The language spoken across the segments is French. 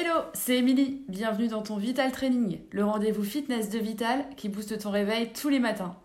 Hello, c'est Émilie. Bienvenue dans ton Vital Training, le rendez-vous fitness de Vital qui booste ton réveil tous les matins.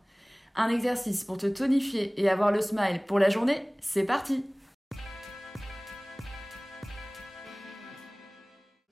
Un exercice pour te tonifier et avoir le smile pour la journée, c'est parti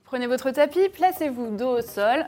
Prenez votre tapis, placez-vous dos au sol,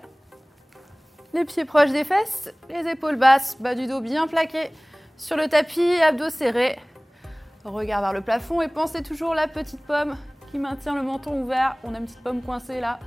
les pieds proches des fesses, les épaules basses, bas du dos bien plaqué sur le tapis, abdos serrés. Regard vers le plafond et pensez toujours la petite pomme maintient le menton ouvert. On a une petite pomme coincée là.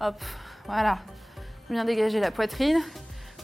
Hop, voilà. Bien dégager la poitrine.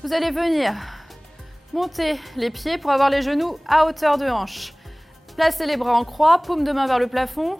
Vous allez venir monter les pieds pour avoir les genoux à hauteur de hanche. Placez les bras en croix, paume de main vers le plafond,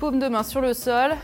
paume de main sur le sol.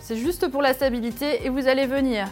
C'est juste pour la stabilité et vous allez venir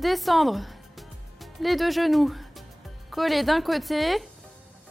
descendre les deux genoux collés d'un côté,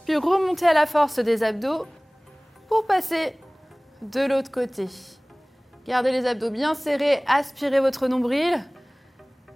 puis remonter à la force des abdos pour passer de l'autre côté. Gardez les abdos bien serrés, aspirez votre nombril.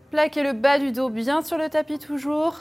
Plaquez le bas du dos bien sur le tapis toujours.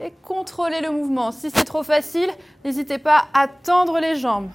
Et contrôlez le mouvement. Si c'est trop facile, n'hésitez pas à tendre les jambes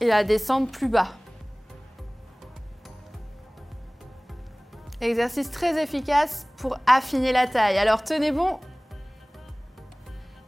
et à descendre plus bas. Exercice très efficace pour affiner la taille. Alors tenez bon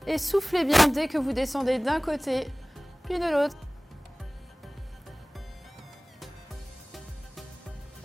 et soufflez bien dès que vous descendez d'un côté puis de l'autre.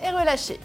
Et relâchez.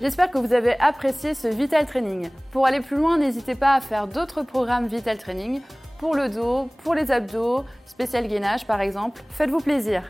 J'espère que vous avez apprécié ce Vital Training. Pour aller plus loin, n'hésitez pas à faire d'autres programmes Vital Training pour le dos, pour les abdos, spécial gainage par exemple. Faites-vous plaisir.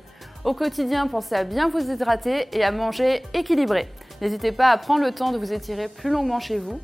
Au quotidien, pensez à bien vous hydrater et à manger équilibré. N'hésitez pas à prendre le temps de vous étirer plus longuement chez vous.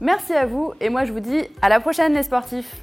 Merci à vous et moi je vous dis à la prochaine les sportifs